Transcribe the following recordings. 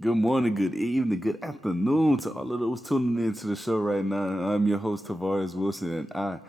Good morning, good evening, good afternoon to all of those tuning in to the show right now. I'm your host, Tavares Wilson, and I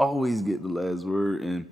always get the last word. And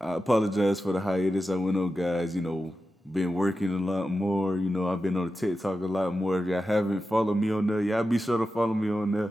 I apologize for the hiatus I went on, guys. You know, been working a lot more. You know, I've been on TikTok a lot more. If y'all haven't followed me on there, y'all be sure to follow me on there.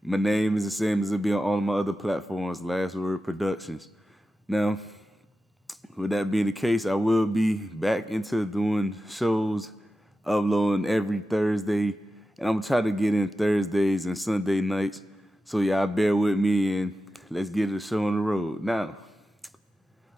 My name is the same as it be on all my other platforms, Last Word Productions. Now, with that being the case, I will be back into doing shows uploading every Thursday, and I'm gonna try to get in Thursdays and Sunday nights. So y'all bear with me and let's get the show on the road. Now,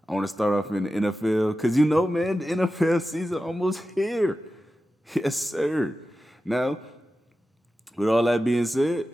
I want to start off in the NFL because you know, man, the NFL season almost here. Yes, sir. Now, with all that being said,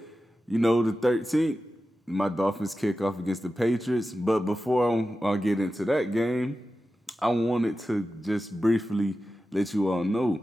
you know the 13th, my Dolphins kick off against the Patriots. But before I get into that game, I wanted to just briefly let you all know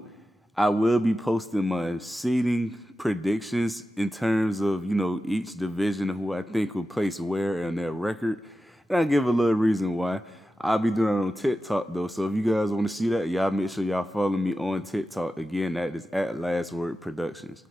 I will be posting my seeding predictions in terms of, you know, each division who I think will place where in their record. And I give a little reason why. I'll be doing it on TikTok though. So if you guys want to see that, y'all make sure y'all follow me on TikTok. Again, that is at Last Word Productions.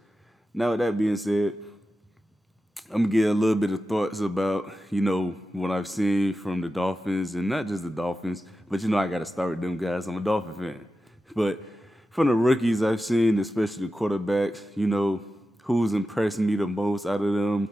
Now with that being said, I'm gonna get a little bit of thoughts about, you know, what I've seen from the Dolphins and not just the Dolphins, but you know I gotta start with them guys. I'm a Dolphin fan. But from the rookies I've seen, especially the quarterbacks, you know, who's impressed me the most out of them,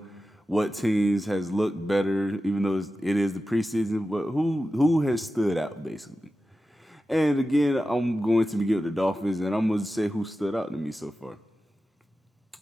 what teams has looked better, even though it is the preseason, but who who has stood out basically. And again, I'm going to begin with the Dolphins, and I'm going to say who stood out to me so far.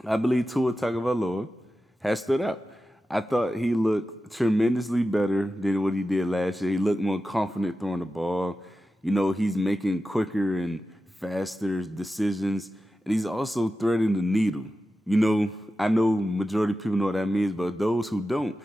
I believe Tua Tagovailoa has stood out. I thought he looked tremendously better than what he did last year. He looked more confident throwing the ball. You know, he's making quicker and faster decisions, and he's also threading the needle. You know, I know majority people know what that means, but those who don't,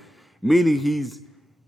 meaning he's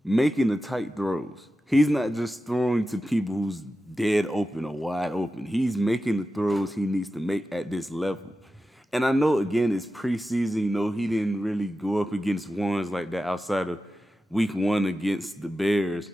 making the tight throws. He's not just throwing to people who's dead open or wide open. He's making the throws he needs to make at this level. And I know again it's preseason, you know, he didn't really go up against ones like that outside of week one against the Bears.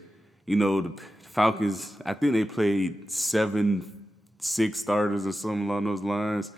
You know, the Falcons, I think they played seven six starters or something along those lines.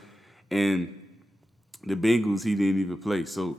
And the Bengals, he didn't even play. So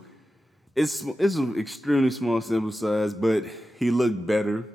it's it's an extremely small sample size, but he looked better.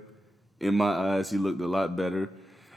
In my eyes, he looked a lot better.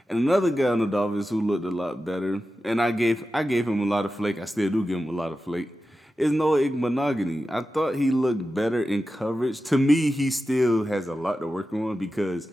And another guy on the Dolphins who looked a lot better, and I gave I gave him a lot of flake. I still do give him a lot of flake. Is Noah Igbinoghene. I thought he looked better in coverage. To me, he still has a lot to work on because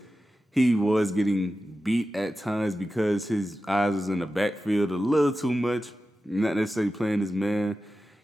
he was getting beat at times because his eyes was in the backfield a little too much. Not necessarily playing his man.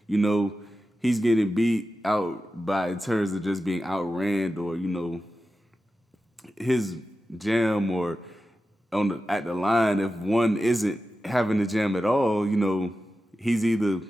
You know, he's getting beat out by in terms of just being outran or, you know, his jam or on the at the line, if one isn't having the jam at all, you know, he's either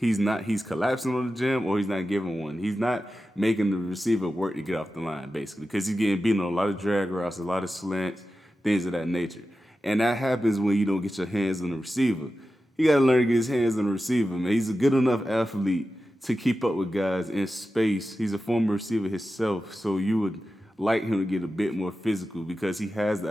he's not he's collapsing on the jam or he's not giving one. He's not making the receiver work to get off the line basically because he's getting beaten on a lot of drag routes, a lot of slants, things of that nature. And that happens when you don't get your hands on the receiver. He got to learn to get his hands on the receiver, man. He's a good enough athlete to keep up with guys in space. He's a former receiver himself, so you would like him to get a bit more physical because he has the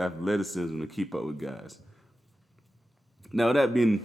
athleticism to keep up with guys. Now that being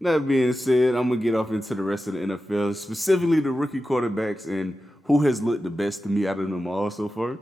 that being said, I'm gonna get off into the rest of the NFL, specifically the rookie quarterbacks and who has looked the best to me out of them all so far.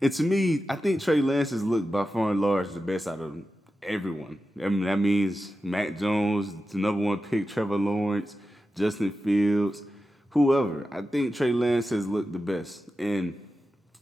And to me, I think Trey Lance has looked by far and large the best out of everyone. I mean, that means Mac Jones, the number one pick, Trevor Lawrence, Justin Fields, whoever. I think Trey Lance has looked the best. And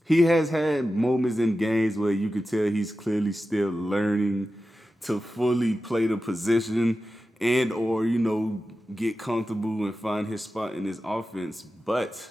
he has had moments in games where you could tell he's clearly still learning to fully play the position and or you know get comfortable and find his spot in his offense but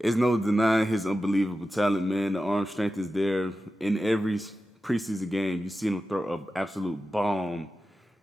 there's no denying his unbelievable talent man. The arm strength is there in every preseason game. You see him throw an absolute bomb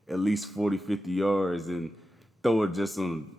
at least 40 50 yards and throw it just on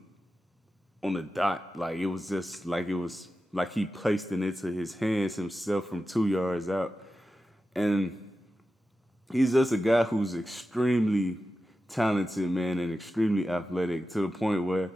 on the dot. Like it was just like it was like he placed it into his hands himself from two yards out. And he's just a guy who's extremely talented, man, and extremely athletic to the point where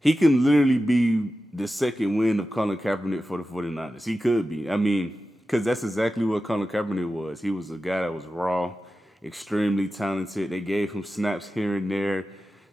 he can literally be the second win of Colin Kaepernick for the 49ers. He could be. I mean, because that's exactly what Colin Kaepernick was. He was a guy that was raw. extremely talented. They gave him snaps here and there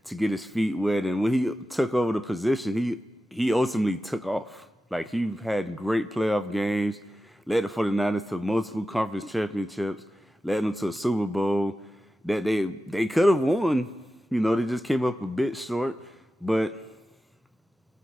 to get his feet wet, and when he took over the position, he he ultimately took off. Like he had great playoff games, led the 49ers to multiple conference championships, led them to a Super Bowl that they they could have won. You know, they just came up a bit short, but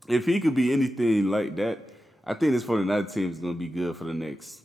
if he could be anything like that, I think this 49 team is going to be good for the next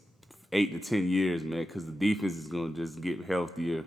eight to 10 years, man, because the defense is going to just get healthier.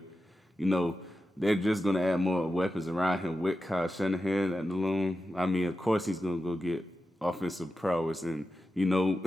You know, they're just going to add more weapons around him with Kyle Shanahan at the loom. I mean, of course, he's going to go get offensive prowess and, you know,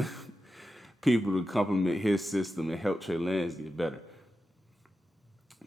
people to complement his system and help Trey Lance get better.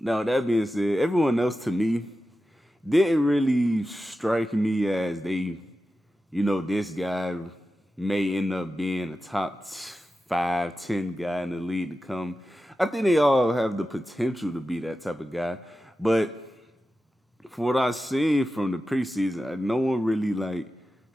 Now, that being said, everyone else to me didn't really strike me as they you know, this guy may end up being a top five, ten guy in the league to come. I think they all have the potential to be that type of guy. But for what I've seen from the preseason, no one really like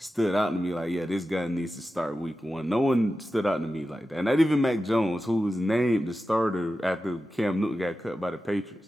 stood out to me like, yeah, this guy needs to start week one. No one stood out to me like that. Not even Mac Jones, who was named the starter after Cam Newton got cut by the Patriots.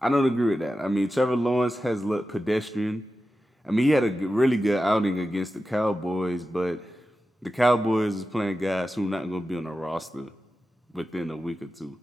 I don't agree with that. I mean, Trevor Lawrence has looked pedestrian. I mean, he had a really good outing against the Cowboys, but the Cowboys is playing guys who are not going to be on the roster within a week or two.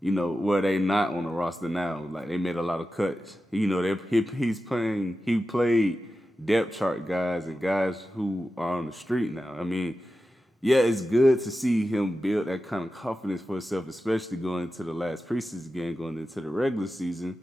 You know, where they not on the roster now, like they made a lot of cuts. You know, they he, he's playing. He played depth chart guys and guys who are on the street now. I mean, yeah, it's good to see him build that kind of confidence for himself, especially going into the last preseason game, going into the regular season.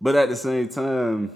But at the same time,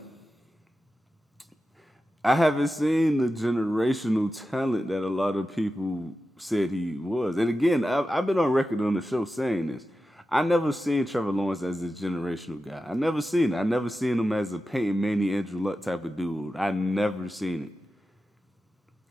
I haven't seen the generational talent that a lot of people said he was. And again, I've, I've been on record on the show saying this. I never seen Trevor Lawrence as a generational guy. I never seen it. I never seen him as a Peyton Manning, Andrew Luck type of dude. I never seen it.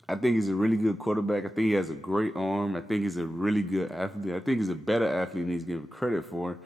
I think he's a really good quarterback. I think he has a great arm. I think he's a really good athlete. I think he's a better athlete than he's given credit for.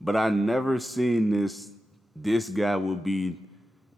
But I never seen this. This guy will be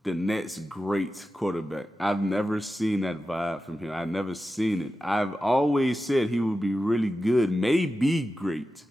the next great quarterback. I've never seen that vibe from him. I've never seen it. I've always said he would be really good, maybe great,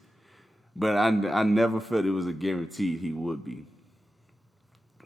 but I, I never felt it was a guarantee he would be.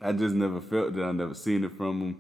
I just never felt that. I never seen it from him.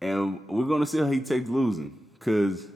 And we're to see how he takes losing because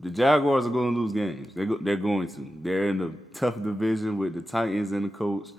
the Jaguars are to lose games. They're, go, they're going to. They're in a tough division with the Titans and the Colts.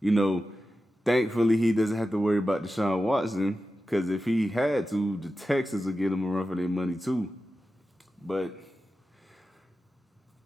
You know, thankfully he doesn't have to worry about Deshaun Watson because if he had to, the Texans would get him a run for their money too. But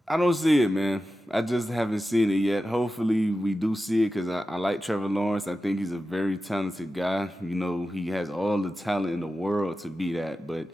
I don't see it, man. I just haven't seen it yet. Hopefully, we do see it because I, I, like Trevor Lawrence. I think he's a very talented guy. You know, he has all the talent in the world to be that, but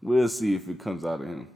we'll see if it comes out of him.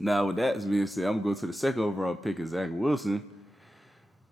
Now, with that being said, I'm going to go to the second overall pick of Zach Wilson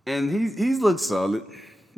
and he's he's looked solid.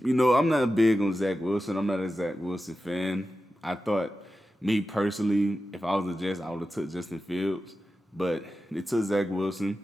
You know, I'm not big on Zach Wilson. I'm not a Zach Wilson fan. I thought, me personally, if I was a Jets, I would have took Justin Fields, but they took Zach Wilson,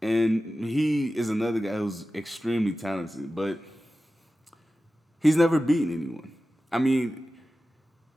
and he is another guy who's extremely talented, but he's never beaten anyone. I mean,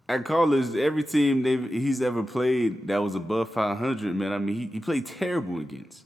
at college, every team they he's ever played that was above 500, man. I mean, he, he played terrible against,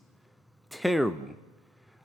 terrible.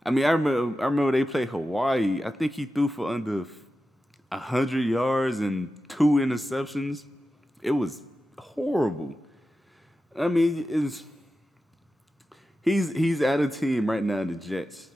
I mean, I remember I remember they played Hawaii. I think he threw for under hundred yards and two interceptions. It was horrible. I mean, it's he's he's at a team right now, the Jets.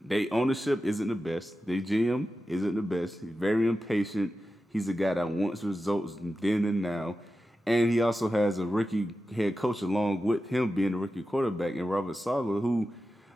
They ownership isn't the best. Their GM isn't the best. He's very impatient. He's a guy that wants results then and now. And he also has a rookie head coach along with him being a rookie quarterback and Robert Saleh, who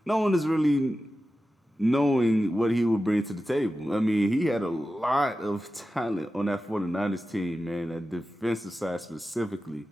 no one is really knowing what he would bring to the table. I mean, he had a lot of talent on that 49ers team, man, that defensive side specifically.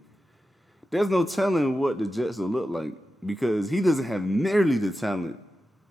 There's no telling what the Jets will look like because he doesn't have nearly the talent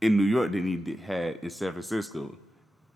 in New York than he did, had in San Francisco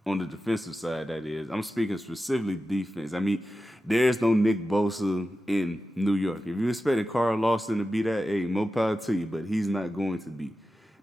on the defensive side, that is. I'm speaking specifically defense. I mean, there's no Nick Bosa in New York. If you expected Carl Lawson to be that, hey, more power to you, but he's not going to be.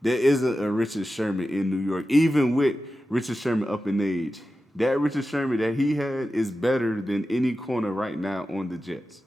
There isn't a Richard Sherman in New York, even with Richard Sherman up in age. That Richard Sherman that he had is better than any corner right now on the Jets.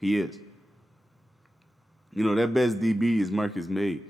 He is. You know, that best DB is Marcus Maye.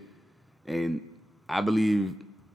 And I believe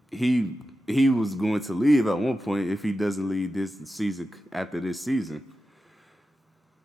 he he was going to leave at one point if he doesn't leave this season after this season.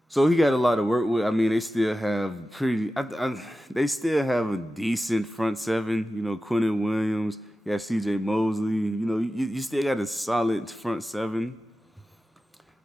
So he got a lot of work with. I mean, they still have pretty. I, I, they still have a decent front seven. You know, Quinnen Williams. You got C.J. Mosley. You know, you, you still got a solid front seven.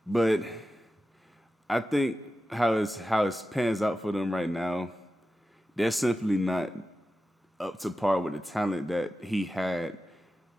But I think how it's how it pans out for them right now, they're simply not up to par with the talent that he had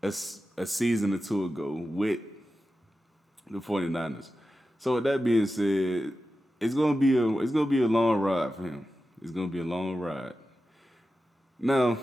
a, a season or two ago with the 49ers. So with that being said, it's gonna be a it's gonna be a long ride for him. It's gonna be a long ride. Now,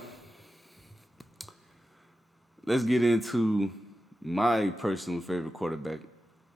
let's get into my personal favorite quarterback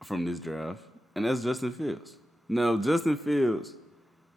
from this draft, and that's Justin Fields. Now, Justin Fields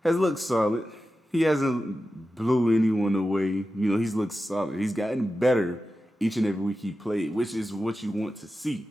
has looked solid. He hasn't blew anyone away. You know, he's looked solid. He's gotten better each and every week he played, which is what you want to see.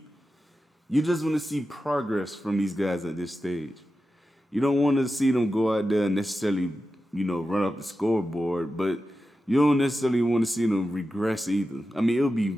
You just want to see progress from these guys at this stage. You don't want to see them go out there and necessarily, you know, run up the scoreboard, but you don't necessarily want to see them regress either. I mean, it'll be,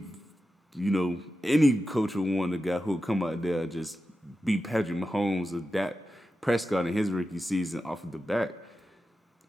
you know, any coach would want a guy who'll come out there and just beat Patrick Mahomes or Dak Prescott in his rookie season off of the back.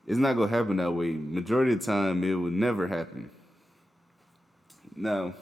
It's not gonna happen that way. Majority of the time, it would never happen. Now,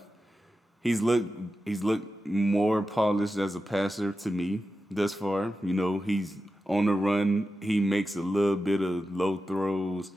he's looked he's looked more polished as a passer to me thus far. You know, he's on the run. He makes a little bit of low throws.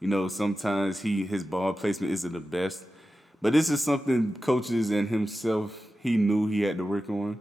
You know, sometimes he his ball placement isn't the best. But this is something coaches and himself he knew he had to work on.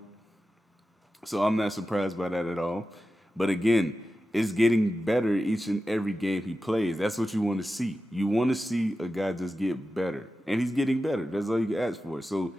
So I'm not surprised by that at all. But again, it's getting better each and every game he plays. That's what you want to see. You want to see a guy just get better. And he's getting better. That's all you can ask for. So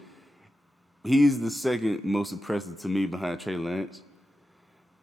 he's the second most impressive to me behind Trey Lance.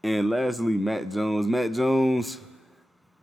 And lastly, Mac Jones. Mac Jones,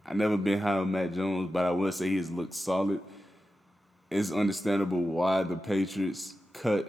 I never been high on Mac Jones, but I will say he has looked solid. It's understandable why the Patriots cut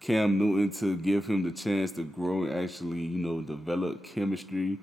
Cam Newton to give him the chance to grow and actually, you know, develop chemistry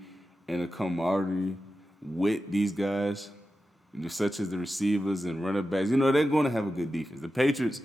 and a camaraderie with these guys, such as the receivers and running backs. You know, they're going to have a good defense. The Patriots,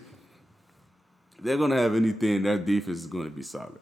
they're going to have anything. Their defense is going to be solid.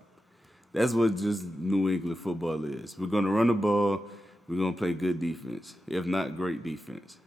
That's what just New England football is. We're going to run the ball. We're going to play good defense, if not great defense.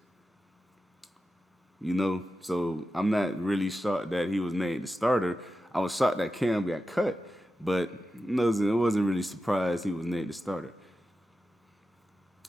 You know, so I'm not really shocked that he was named the starter. I was shocked that Cam got cut, but it wasn't really surprised he was named the starter.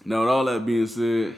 Now, with all that being said,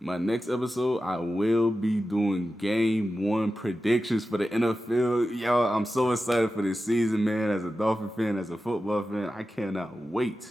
my next episode, I will be doing game one predictions for the NFL. Y'all, I'm so excited for this season, man. As a Dolphin fan, as a football fan, I cannot wait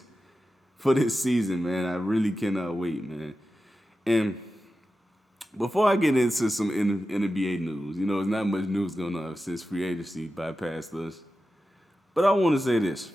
for this season, man. I really cannot wait, man. And before I get into some NBA news, you know, there's not much news going on since free agency bypassed us. But I want to say this.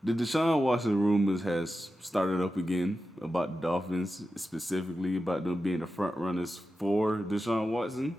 The Deshaun Watson rumors has started up again about the Dolphins, specifically about them being the front runners for Deshaun Watson.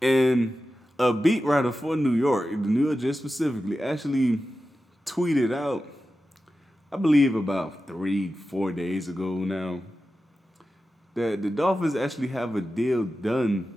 And a beat writer for New York, the New York Jets specifically, actually tweeted out, I believe about three, four days ago now, that the Dolphins actually have a deal done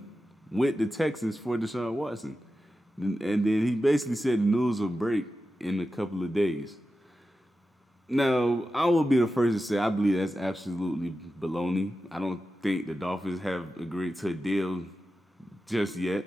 with the Texans for Deshaun Watson. And then he basically said the news will break in a couple of days. Now, I will be the first to say I believe that's absolutely baloney. I don't think the Dolphins have agreed to a deal just yet.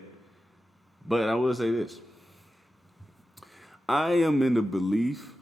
But I will say this. I am in the belief,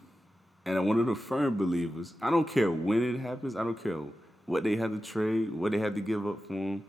and I'm one of the firm believers. I don't care when it happens. I don't care what they had to trade, what they had to give up for him.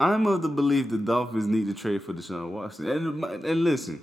I'm of the belief the Dolphins need to trade for Deshaun Watson. And, and listen,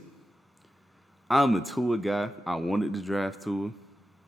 I'm a Tua guy. I wanted to draft Tua.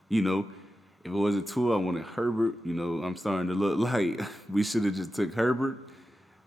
You know, if it wasn't Tua, I wanted Herbert. You know, I'm starting to look like we should have just took Herbert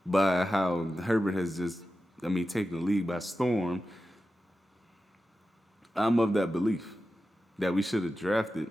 by how Herbert has just, I mean, taken the league by storm. I'm of that belief that we should have drafted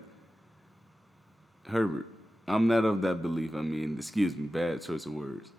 Herbert. I'm not of that belief. I mean, excuse me, bad choice of words.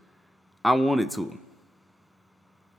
I wanted to.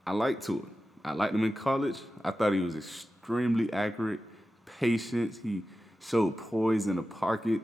I liked Tua. I liked him in college. I thought he was extremely accurate, patient. He showed poise in the pocket.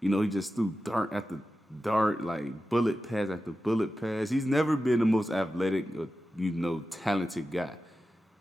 You know, he just threw dart after dart, like bullet pass after bullet pass. He's never been the most athletic or you know talented guy.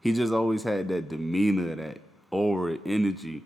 He just always had that demeanor, that aura, energy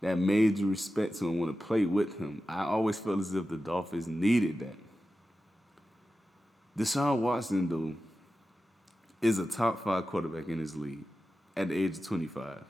that made you respect him and want to play with him. I always felt as if the Dolphins needed that. Deshaun Watson, though, is a top five quarterback in his league at the age of 25.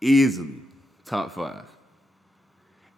Easily top five.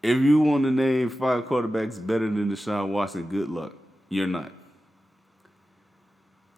If you want to name five quarterbacks better than Deshaun Watson, good luck. You're not.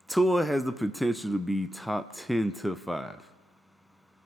Tua has the potential to be top 10 to 5.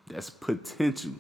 That's potential.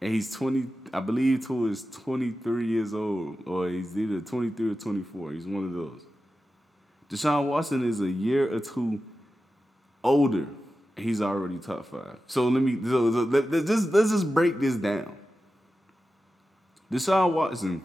And he's 20, I believe Tua is 23 years old, or he's either 23 or 24. He's one of those. Deshaun Watson is a year or two older, he's already top five. So let me, so, so let, let's, just, let's just break this down. Deshaun Watson,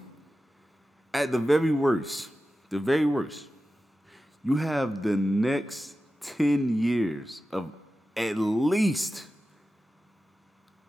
at the very worst, the very worst, you have the next 10 years of at least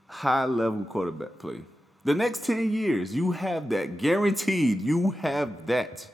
high level quarterback play. The next 10 years, you have that guaranteed. You have that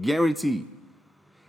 guaranteed.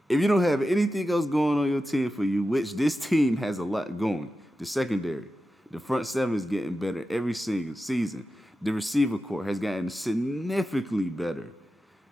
If you don't have anything else going on your team for you, which this team has a lot going, the secondary, the front seven is getting better every single season. The receiver core has gotten significantly better.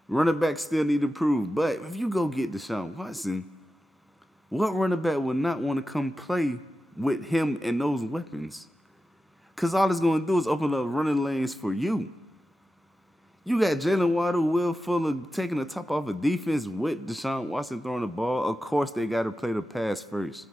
Running back still need to prove, but if you go get Deshaun Watson, what running back would not want to come play with him and those weapons? Because all it's going to do is open up running lanes for you. You got Jaylen Waddle, Will Fuller taking the top off a of defense with Deshaun Watson throwing the ball. Of course, they got to play the pass first.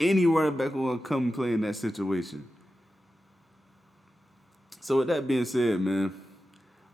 Any running back will come and play in that situation. So with that being said, man,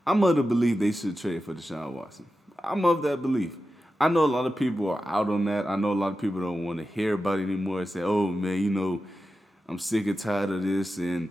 I'm of the belief they should trade for Deshaun Watson. I'm of that belief. I know a lot of people are out on that. I know a lot of people don't want to hear about it anymore and say, oh man, you know, I'm sick and tired of this and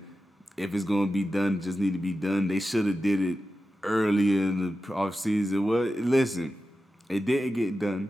if it's gonna be done, just need to be done. They should have did it earlier in the off season. Well, listen, it didn't get done.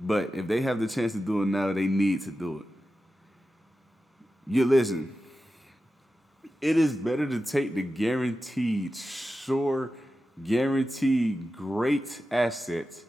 But if they have the chance to do it now, they need to do it. You listen. It is better to take the guaranteed, sure, guaranteed great assets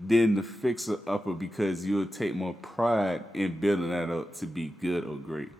than the fixer upper because you'll take more pride in building that up to be good or great.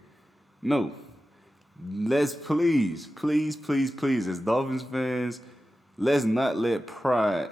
No, let's please, please, please, please, as Dolphins fans, let's not let pride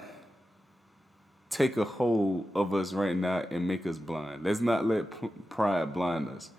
take a hold of us right now and make us blind. Let's not let pride blind us.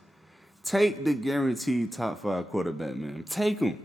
Take the guaranteed top five quarterback, man. Take him.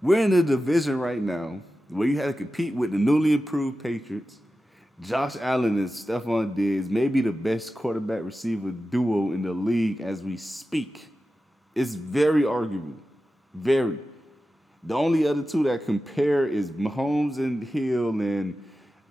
We're in a division right now where you have to compete with the newly improved Patriots. Josh Allen and Stefon Diggs may be the best quarterback receiver duo in the league as we speak. It's very arguable. Very. The only other two that compare is Mahomes and Hill and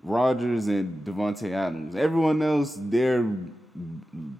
Rodgers and Davante Adams. Everyone else, they're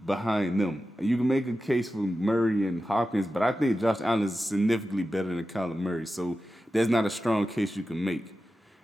behind them. You can make a case for Murray and Hopkins, but I think Josh Allen is significantly better than Kyler Murray. So there's not a strong case you can make.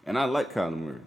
And I like Kyler Murray.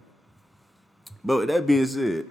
But with that being said,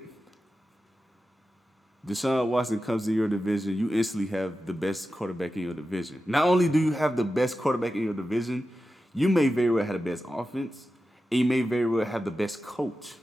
Deshaun Watson comes to your division, you instantly have the best quarterback in your division. Not only do you have the best quarterback in your division, you may very well have the best offense, and you may very well have the best coach.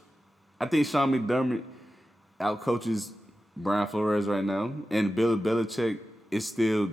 I think Sean McDermott outcoaches Brian Flores right now, and Bill Belichick is still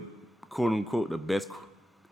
quote unquote the best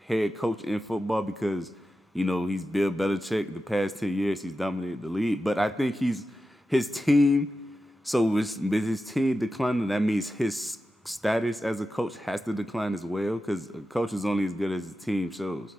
head coach in football because you know he's Bill Belichick. The past ten years, he's dominated the league, but I think he's his team so with, with his team declining, that means his status as a coach has to decline as well because a coach is only as good as the team shows.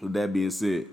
With that being said,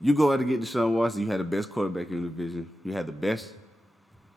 you go out to get Deshaun Watson, you had the best quarterback in your division. You had the best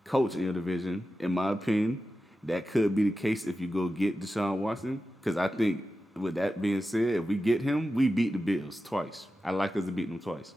coach in your division. In my opinion, that could be the case if you go get Deshaun Watson. Because I think, with that being said, if we get him, we beat the Bills twice. I like us to beat them twice.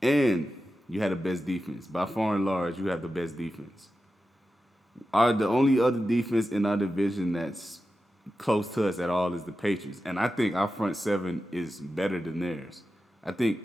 And you had the best defense. By far and large, you have the best defense. Our the only other defense in our division that's close to us at all is the Patriots, and I think our front seven is better than theirs. I think,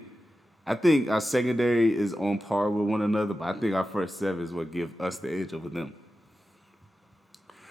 I think our secondary is on par with one another, but I think our front seven is what give us the edge over them.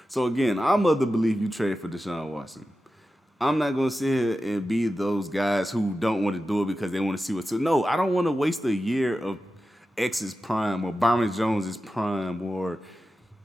So again, I'm of the belief you trade for Deshaun Watson. I'm not gonna sit here and be those guys who don't want to do it because they want to see what's. No, I don't want to waste a year of X's prime or Byron Jones' prime or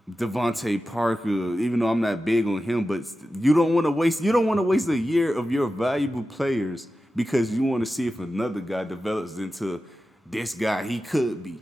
DeVante Parker, even though I'm not big on him, but you don't want to waste you don't want to waste a year of your valuable players because you want to see if another guy develops into this guy he could be.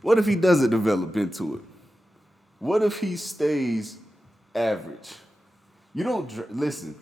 What if he doesn't develop into it? What if he stays average? You don't dra- listen.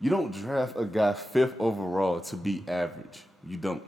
You don't draft a guy fifth overall to be average. You don't.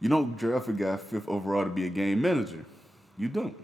You don't draft a guy fifth overall to be a game manager. You don't.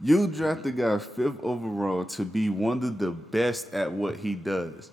You draft a guy fifth overall to be one of the best at what he does.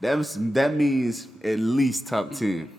That, was, that means at least top 10.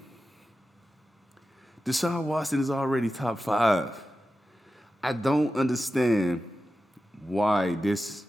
Deshaun Watson is already top five. I don't understand why this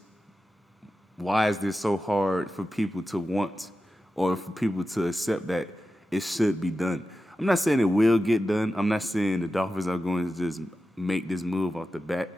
why is this so hard for people to want or for people to accept that it should be done? I'm not saying it will get done. I'm not saying the Dolphins are going to just make this move off the bat.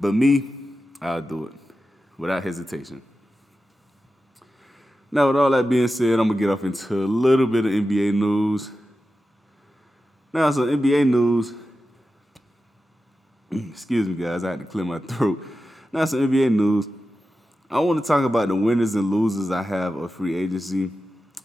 But me, I'll do it without hesitation. Now, with all that being said, I'm gonna get off into a little bit of NBA news. Now, some NBA news. Excuse me, guys. I had to clear my throat. Now, some NBA news. I want to talk about the winners and losers I have of free agency,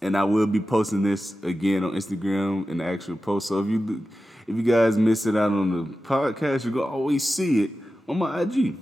and I will be posting this again on Instagram in the actual post. So if you if you guys miss it out on the podcast, you can always see it on my IG.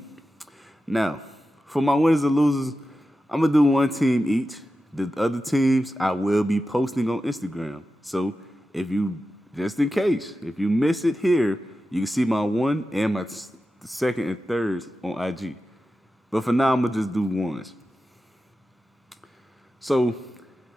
Now, for my winners and losers, I'm gonna do one team each. The other teams I will be posting on Instagram. So if you just in case, if you miss it here, you can see my one and my second and thirds on IG. But for now, I'm gonna just do ones. So,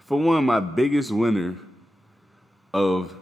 for one, my biggest winner of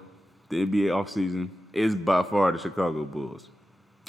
the NBA offseason is by far the Chicago Bulls.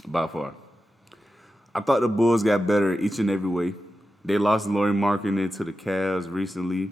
By far. I thought the Bulls got better each and every way. They lost Lauri Markkanen to the Cavs recently.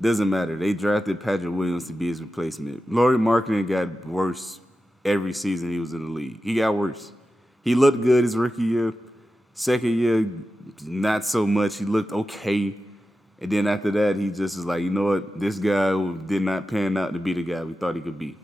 Doesn't matter. They drafted Patrick Williams to be his replacement. Lauri Markkanen got worse every season he was in the league. He got worse. He looked good his rookie year. Second year, not so much. He looked okay. And then after that, he just is like, you know what? This guy did not pan out to be the guy we thought he could be.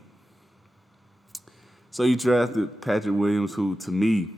So you drafted Patrick Williams, who to me,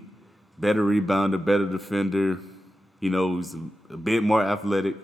better rebounder, better defender. You know, he's a, bit more athletic.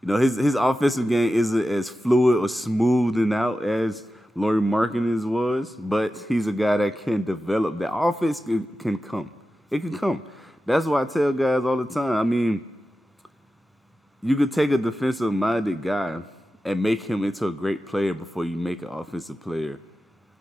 You know, his his offensive game isn't as fluid or smooth and out as Lauri Markkanen's was, but he's a guy that can develop. The offense can, can come. It can come. That's why I tell guys all the time. I mean, you could take a defensive minded guy and make him into a great player before you make an offensive player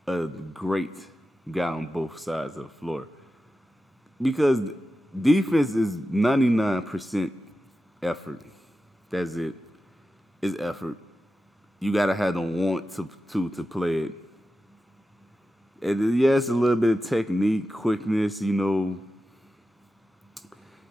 a great guy on both sides of the floor. Because defense is 99% effort. That's it. It's effort. You gotta have the want to to to play it. And yes, a little bit of technique, quickness, you know,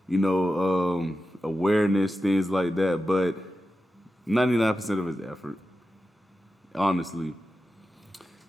you know, um, awareness, things like that. But 99% of his effort, honestly.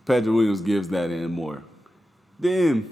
Patrick Williams gives that and more. Then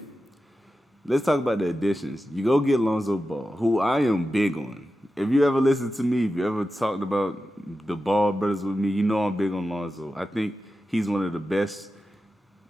let's talk about the additions. You go get Lonzo Ball, who I am big on. If you ever listen to me, if you ever talked about the Ball brothers with me, you know I'm big on Lonzo. I think he's one of the best,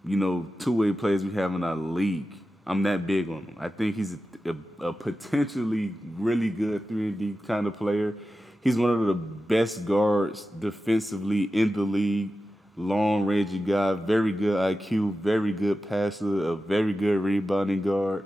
you know, two-way players we have in our league. I'm that big on him. I think he's a, a, a potentially really good 3 and D kind of player. He's one of the best guards defensively in the league. Long rangey guy, very good IQ, very good passer, a very good rebounding guard.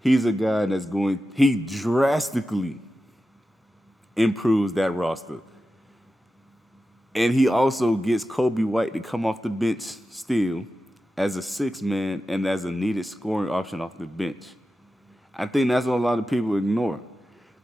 He's a guy that's going. He drastically improves that roster. And he also gets Coby White to come off the bench still as a six man and as a needed scoring option off the bench. I think that's what a lot of people ignore.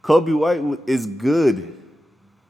Coby White is good.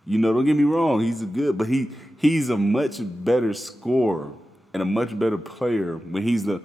You know, don't get me wrong, he's good, but he he's a much better scorer and a much better player when he's the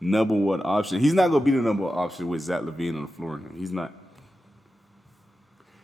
number one option. He's not gonna be the number one option with Zach LaVine on the floor. He's not.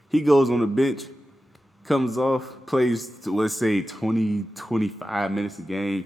He goes on the bench, comes off, plays let's say 20, 25 minutes a game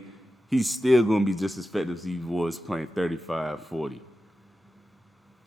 he's still to be just as effective as he was playing 35, 40.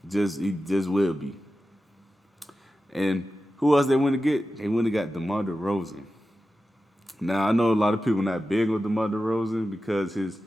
Just he just will be. And who else they went to get? They went to got DeMar DeRozan. Now I know a lot of people not big with DeMar DeRozan because his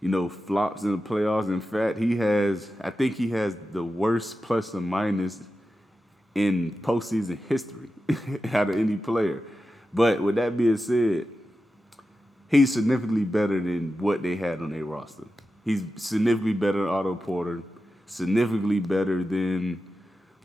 you know, flops in the playoffs. In fact, he has, I think he has the worst plus or minus in postseason history out of any player. But with that being said, he's significantly better than what they had on their roster. He's significantly better than Otto Porter, significantly better than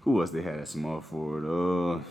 who else they had at small forward? Uh,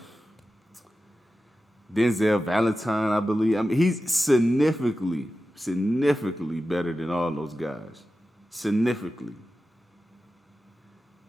Denzel Valentine, I believe. I mean, he's significantly, significantly better than all those guys. Significantly.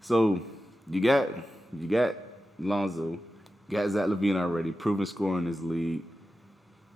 So you got you got Lonzo, got Zach LaVine already, proven scorer in this league.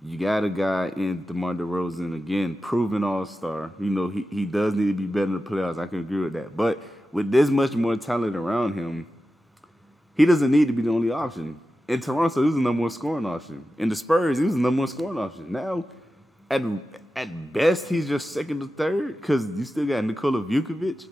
You got a guy in DeMar DeRozan again, proven all star. You know, he, he does need to be better in the playoffs. I can agree with that. But with this much more talent around him, he doesn't need to be the only option. In Toronto, he was the number one scoring option. In the Spurs, he was the number one scoring option. Now, at at best, he's just second or third because you still got Nikola Vucevic.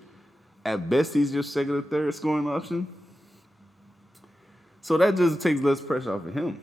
At best, he's just second or third scoring option. So that just takes less pressure off of him.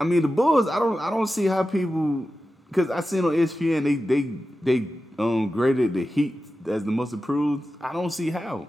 I mean, the Bulls. I don't. I don't see how people because I seen on ESPN they they they um graded the Heat as the most improved. I don't see how.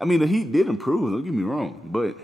I mean, the Heat did improve. Don't get me wrong, but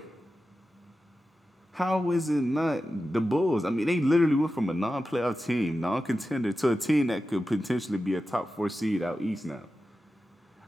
how is it not the Bulls? I mean, they literally went from a non-playoff team, non-contender, to a team that could potentially be a top four seed out east now.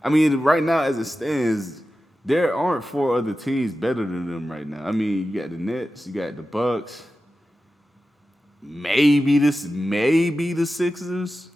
I mean, right now as it stands, there aren't four other teams better than them right now. I mean, you got the Nets, you got the Bucks, maybe this, maybe the Sixers.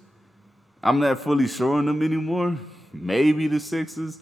I'm not fully sure on them anymore. Maybe the Sixers,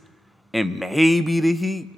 and maybe the Heat.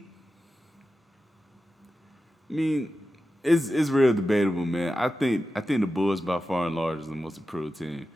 I mean, it's it's real debatable, man. I think I think the Bulls by far and large is the most improved team.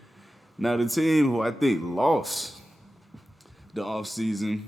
Now the team who I think lost the offseason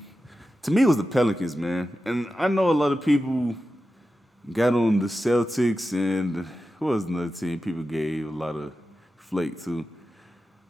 to me it was the Pelicans, man. And I know a lot of people got on the Celtics and who was another team people gave a lot of flake to.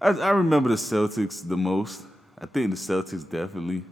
I, I remember the Celtics the most. I think the Celtics definitely.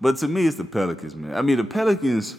But to me, it's the Pelicans, man. I mean, the Pelicans,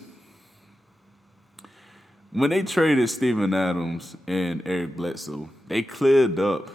when they traded Steven Adams and Eric Bledsoe, they cleared up,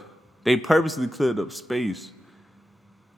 they purposely cleared up space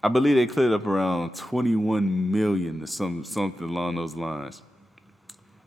I believe they cleared up around 21 million or some something along those lines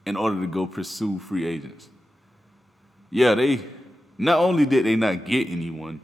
in order to go pursue free agents. Yeah, they not only did they not get anyone,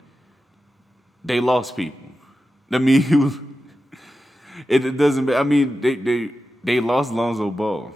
they lost people. I mean, it, was, it doesn't. I mean, they they they lost Lonzo Ball.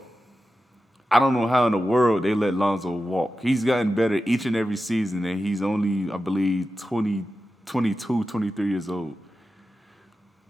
I don't know how in the world they let Lonzo walk. He's gotten better each and every season, and he's only, I believe, 20, 22, 23 years old.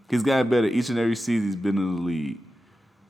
He's gotten better each and every season he's been in the league.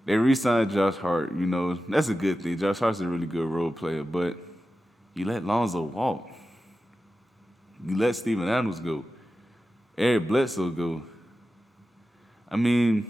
They re-signed Josh Hart. You know that's a good thing. Josh Hart's a really good role player, but you let Lonzo walk. You let Steven Adams go. Eric Bledsoe go. I mean,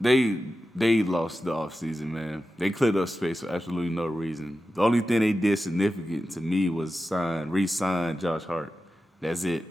they they lost the offseason, man. They cleared up space for absolutely no reason. The only thing they did significant to me was sign, re-sign Josh Hart. That's it.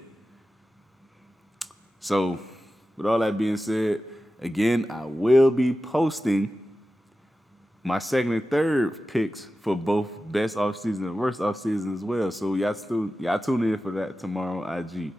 So, with all that being said, again, I will be posting my second and third picks for both best offseason and worst offseason as well. So y'all still y'all tune in for that tomorrow IG.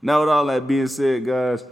Now with all that being said, guys,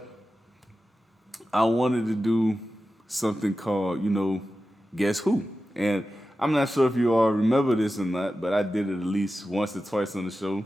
I wanted to do something called, you know, guess who? And I'm not sure if you all remember this or not, but I did it at least once or twice on the show.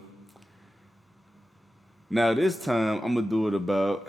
Now this time I'm gonna do it about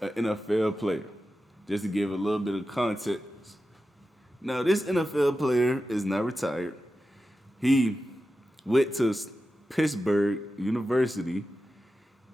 an NFL player, just to give a little bit of context. Now this NFL player is not retired. He went to Pittsburgh University,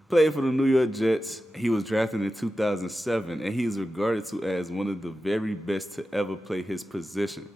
played for the New York Jets. He was drafted in 2007, and he is regarded to as one of the very best to ever play his position.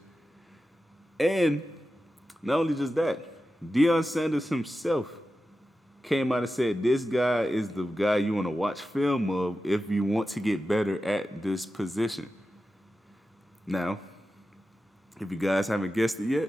And not only just that, Deion Sanders himself came out and said this guy is the guy you want to watch film of if you want to get better at this position. Now, if you guys haven't guessed it yet,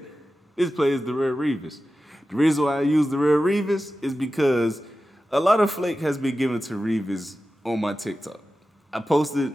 this player is Darrelle Revis. The reason why I use Darrelle Revis is because a lot of flake has been given to Revis on my TikTok. I posted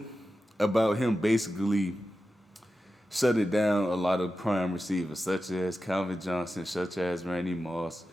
about him basically shutting down a lot of prime receivers, such as Calvin Johnson, such as Randy Moss,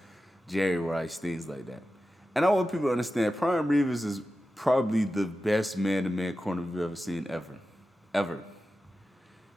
Jerry Rice, things like that. And I want people to understand Prime Revis is probably the best man to man corner we've ever seen ever. Ever.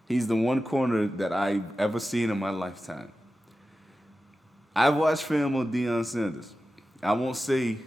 He's the one corner that I've ever seen in my lifetime. I've watched film on Deion Sanders. I won't say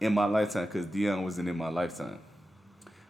in my lifetime because Deion wasn't in my lifetime.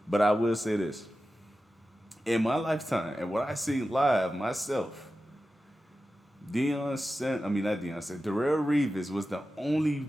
But I will say this. In my lifetime, and what I see live myself, Deion sent, I mean not Deion said, Darrelle Revis was the only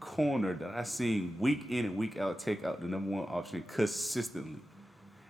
corner that I seen week in and week out take out the number one option consistently.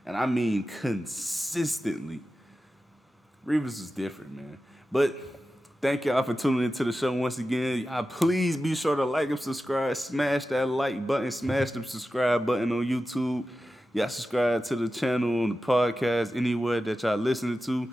And I mean consistently. Revis is different, man. But thank y'all for tuning into the show once again. Y'all please be sure to like and subscribe. Smash that like button, smash the subscribe button on YouTube. Y'all subscribe to the channel, on the podcast, anywhere that y'all listening to.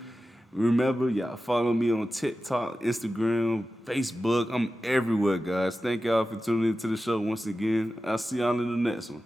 Remember, y'all follow me on TikTok, Instagram, Facebook. I'm everywhere, guys. Thank y'all for tuning into the show once again. I'll see y'all in the next one.